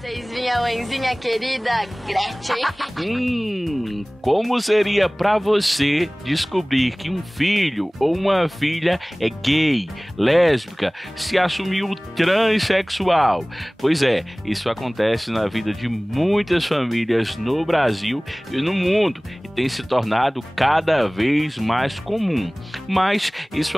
Vocês vinham, mãezinha querida Gretchen. hum, como seria para você descobrir que um filho ou uma filha é gay, lésbica, se assumiu transexual? Pois é, isso acontece na vida de muitas famílias no Brasil e no mundo e tem se tornado cada vez mais comum. Mas isso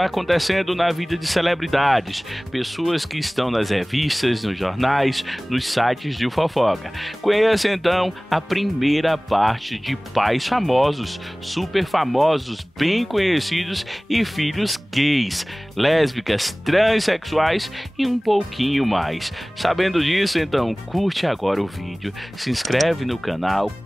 acontecendo na vida de celebridades, pessoas que estão nas revistas, nos jornais, nos sites de fofoca. Conheça então a primeira parte de pais famosos, super famosos, bem conhecidos e filhos gays, lésbicas, transexuais e um pouquinho mais. Sabendo disso, então curte agora o vídeo, se inscreve no canal,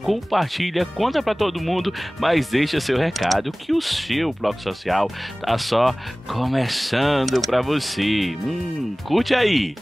compartilha, conta para todo mundo, mas deixa seu recado que o seu bloco social tá só começando para você. Hum, curte aí.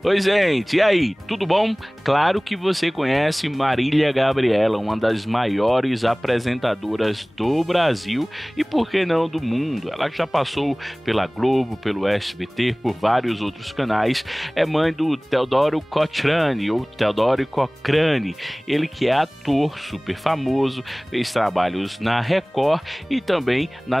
Oi, gente, e aí, tudo bom? Claro que você conhece Marília Gabriela, uma das maiores apresentadoras do Brasil e por que não do mundo. Ela já passou pela Globo, pelo SBT, por vários outros canais. É mãe do Teodoro Cochrane ou Teodoro Cochrane, ele que é ator super famoso, fez trabalhos na Record e também na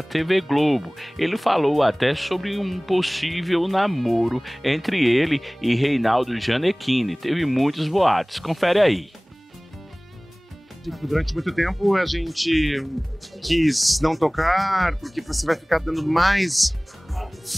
TV Globo. Ele falou até sobre um possível namoro entre ele e Reinaldo Gianecchini. Teve muitos boatos. Confere aí. Durante muito tempo a gente quis não tocar, porque você vai ficar dando mais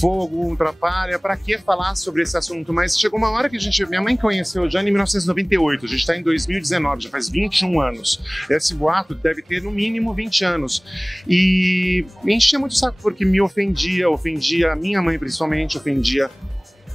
fogo, atrapalha, para que falar sobre esse assunto? Mas chegou uma hora que a gente, minha mãe conheceu o Johnny em 1998, a gente está em 2019, já faz 21 anos. Esse boato deve ter no mínimo 20 anos. E me enchia muito o saco porque me ofendia, ofendia a minha mãe principalmente, ofendia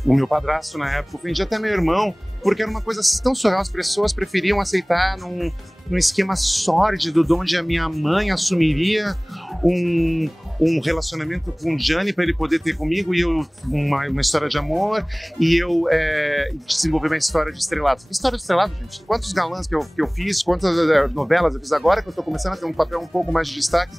o meu padrasto na época, ofendia até meu irmão, porque era uma coisa tão surreal, as pessoas preferiam aceitar num, num esquema sórdido, de onde a minha mãe assumiria um, um relacionamento com o Gianni para ele poder ter comigo e eu uma, uma história de amor e eu é, desenvolver uma história de estrelado. Que história de estrelado, gente? Quantos galãs que eu, que eu fiz, quantas é, novelas eu fiz agora que eu estou começando a ter um papel um pouco mais de destaque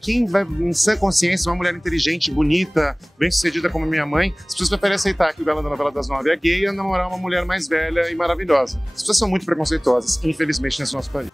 quem vai, em sã consciência, uma mulher inteligente, bonita, bem-sucedida como minha mãe, as pessoas preferem aceitar que o galã da novela das nove é gay e namorar uma mulher mais velha e maravilhosa. As pessoas são muito preconceituosas, infelizmente, nesse nosso país.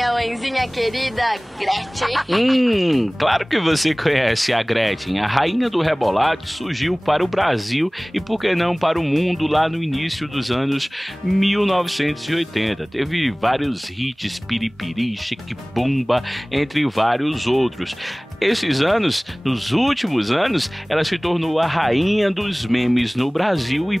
Vinham, mãezinha querida Gretchen. Hum, claro que você conhece a Gretchen. A rainha do rebolado surgiu para o Brasil e por que não para o mundo lá no início dos anos 1980. Teve vários hits, piripiri, chique bumba, entre vários outros. Esses anos, nos últimos anos, ela se tornou a rainha dos memes no Brasil e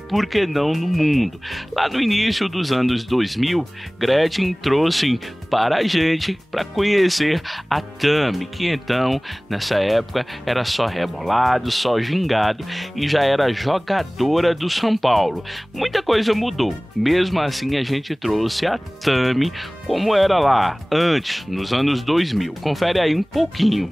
por que não no mundo. Lá no início dos anos 2000, Gretchen trouxe para a gente para conhecer a Tami, que então nessa época era só rebolado, só gingado e já era jogadora do São Paulo. Muita coisa mudou. Mesmo assim a gente trouxe a Tami como era lá antes, nos anos 2000. Confere aí um pouquinho.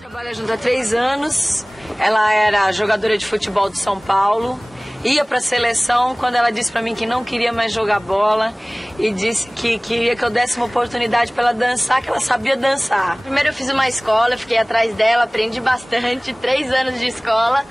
Trabalha junto há três anos. Ela era jogadora de futebol do São Paulo. Ia para a seleção quando ela disse para mim que não queria mais jogar bola e disse que queria que eu desse uma oportunidade para ela dançar, que ela sabia dançar. Primeiro eu fiz uma escola, fiquei atrás dela, aprendi bastante, três anos de escola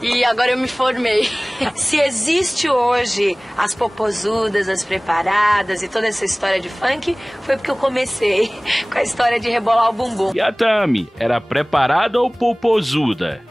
e agora eu me formei. Se existe hoje as popozudas, as preparadas e toda essa história de funk, foi porque eu comecei com a história de rebolar o bumbum. E a Tami, era preparada ou popozuda?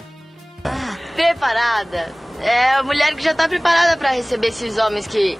Ah, preparada. É a mulher que já tá preparada para receber esses homens que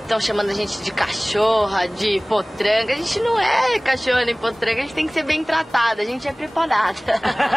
estão chamando a gente de cachorra, de potranca. A gente não é cachorra nem potranca, a gente tem que ser bem tratada, a gente é preparada.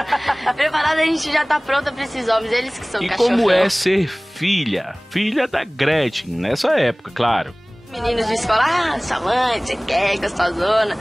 preparada a gente já tá pronta para esses homens, eles que são E cachorrão. como é ser filha? Filha da Gretchen, nessa época, claro. Meninos de escola, ah, sua mãe, você quer, gostosona.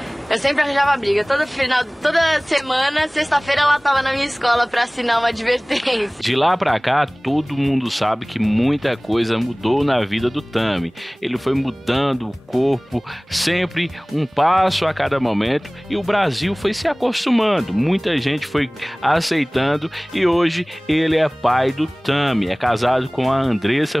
Eu sempre arranjava briga. Todo final, toda semana, sexta-feira, ela tava na minha escola para assinar uma advertência. De lá para cá, todo mundo sabe que muita coisa mudou na vida do Tami. Ele foi mudando o corpo, sempre um passo a cada momento, e o Brasil foi se acostumando. Muita gente foi aceitando e hoje ele é pai do Tami. É casado com a Andressa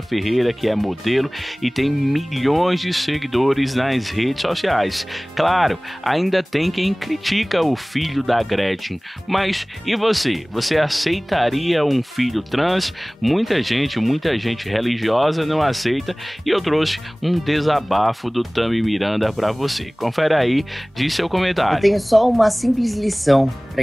Ferreira, que é modelo e tem milhões de seguidores nas redes sociais. Claro, a ainda tem quem critica o filho da Gretchen. Mas e você? Você aceitaria um filho trans? Muita gente, muita gente religiosa não aceita e eu trouxe um desabafo do Tami Miranda para você. Confere aí, diz seu comentário. Eu tenho só uma simples lição para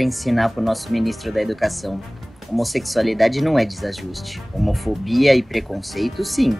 ensinar para o nosso ministro da Educação. Homossexualidade não é desajuste. Homofobia e preconceito, sim.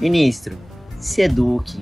Ministro, se eduque.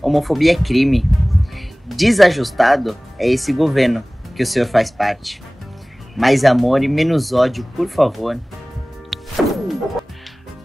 Homofobia é crime desajustado é esse governo que o senhor faz parte. Mais amor e menos ódio, por favor.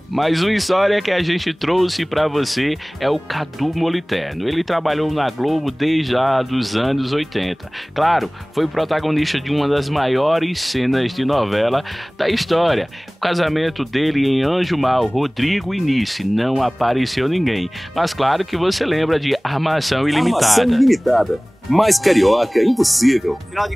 Mais uma história que a gente trouxe para você é o Cadu Moliterno. Ele trabalhou na Globo desde os anos 80. Claro, foi protagonista de uma das maiores cenas de novela da história. O casamento dele em Anjo Mal, Rodrigo e Nice, não apareceu ninguém. Mas claro que você lembra de Armação Ilimitada. Armação Ilimitada. Mais carioca, impossível. Afinal de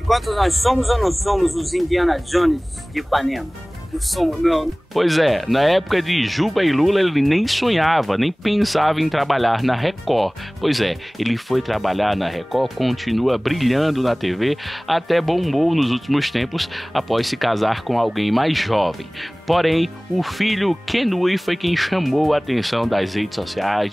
contas, nós somos ou não somos os Indiana Jones de Ipanema? Não somos, não. Pois é, na época de Juba e Lula ele nem sonhava, nem pensava em trabalhar na Record. Pois é, ele foi trabalhar na Record, continua brilhando na TV, até bombou nos últimos tempos após se casar com alguém mais jovem. Porém, o filho Kenui foi quem chamou a atenção das redes sociais,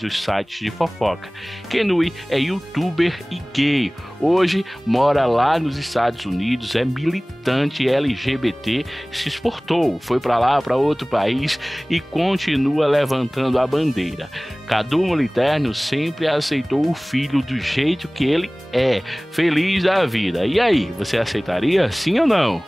dos sites de fofoca. Kenui é youtuber e gay. Hoje mora lá nos Estados Unidos, é militante LGBT, se exportou, foi para lá para outro país e continua levantando a bandeira. Cadu Moliterno sempre aceitou o filho do jeito que ele é, feliz da vida. E aí, você aceitaria sim ou não?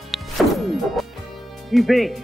Invente,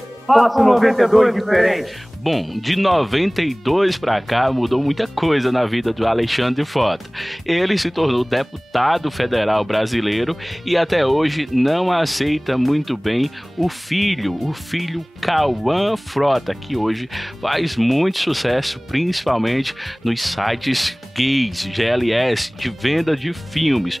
faça 92 diferente. Bom, de 92 para cá mudou muita coisa na vida do Alexandre Frota. Ele se tornou deputado federal brasileiro e até hoje não aceita muito bem o filho, o filho Cauã Frota, que hoje faz muito sucesso, principalmente nos sites gays, GLS, de venda de filmes.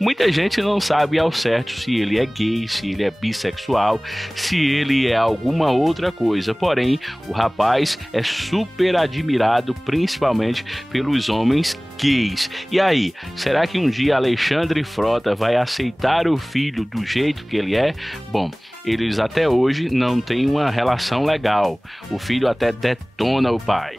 Muita gente não sabe ao certo se ele é gay, se ele é bissexual, se ele é alguma outra coisa. Porém, o rapaz é super admirado, principalmente pelos homens gays. E aí, será que um dia Alexandre Frota vai aceitar o filho do jeito que ele é? Bom, eles até hoje não têm uma relação legal. O filho até detona o pai.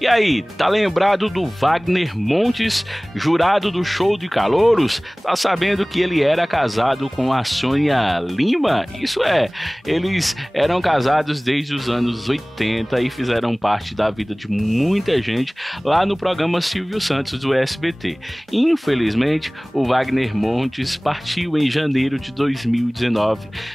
E aí, tá lembrado do Wagner Montes, jurado do show de calouros? Tá sabendo que ele era casado com a Sônia Lima? Isso é, eles eram casados desde os anos 80 e fizeram parte da vida de muita gente lá no programa Silvio Santos do SBT. Infelizmente, o Wagner Montes partiu em janeiro de 2019,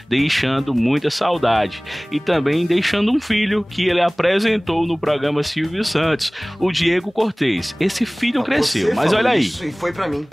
deixando muita saudade e também deixando um filho que ele apresentou no programa Silvio Santos antes, o Diego Cortez. Esse filho cresceu, mas olha aí. Isso e foi para mim.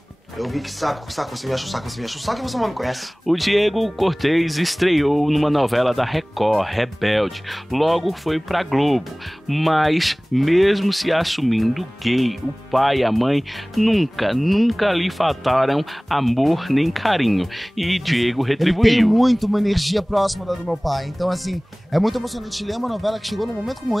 Eu vi que saco, saco, você me acha o saco, você me acha o saco e você não me conhece. O Diego Cortez estreou numa novela da Record, Rebelde. Logo foi pra Globo. Mas, mesmo se assumindo gay, o pai e a mãe nunca, nunca lhe faltaram amor nem carinho. E Diego retribuiu. Ele tem muito uma energia próxima da do meu pai. Então, assim, é muito emocionante ler uma novela que chegou num momento como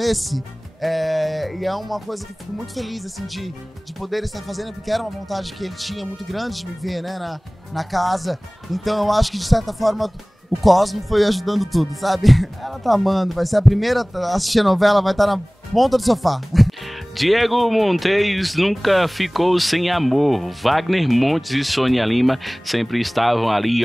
esse. É, e é uma coisa que eu fico muito feliz, assim, de, de poder estar fazendo, porque era uma vontade que ele tinha muito grande de me ver, né, na, na casa. Então eu acho que, de certa forma, o Cosmo foi ajudando tudo, sabe? Ela tá amando, vai ser a primeira a assistir a novela, vai estar na ponta do sofá. Diego Montes nunca ficou sem amor. Wagner Montes e Sônia Lima sempre estavam ali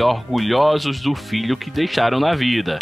orgulhosos do filho que deixaram na vida.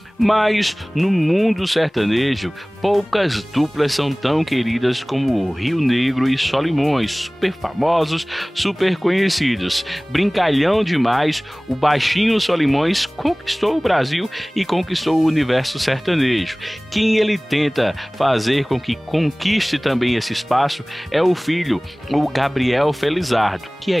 Mas no mundo sertanejo, poucas duplas são tão queridas como Rio Negro e Solimões, super famosos, super conhecidos. Brincalhão demais, o baixinho Solimões conquistou o Brasil e conquistou o universo sertanejo. Quem ele tenta fazer com que conquiste também esse espaço é o filho, o Gabriel Felizardo, que é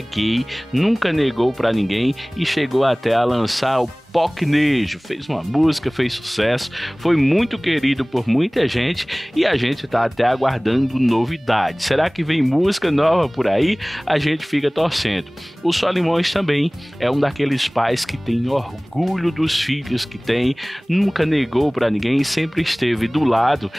gay, nunca negou para ninguém e chegou até a lançar o Pocnejo, fez uma música, fez sucesso, foi muito querido por muita gente e a gente tá até aguardando novidades. Será que vem música nova por aí? A gente fica torcendo. O Solimões também é um daqueles pais que tem orgulho dos filhos que tem, nunca negou para ninguém, sempre esteve do lado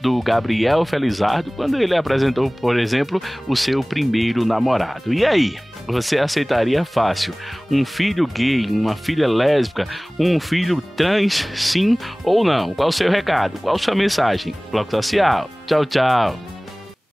do Gabriel Felizardo quando ele apresentou, por exemplo, o seu primeiro namorado. E aí? Você aceitaria fácil um filho gay, uma filha lésbica, um filho trans, sim ou não? Qual o seu recado? Qual a sua mensagem? Bloco Social. Tchau, tchau.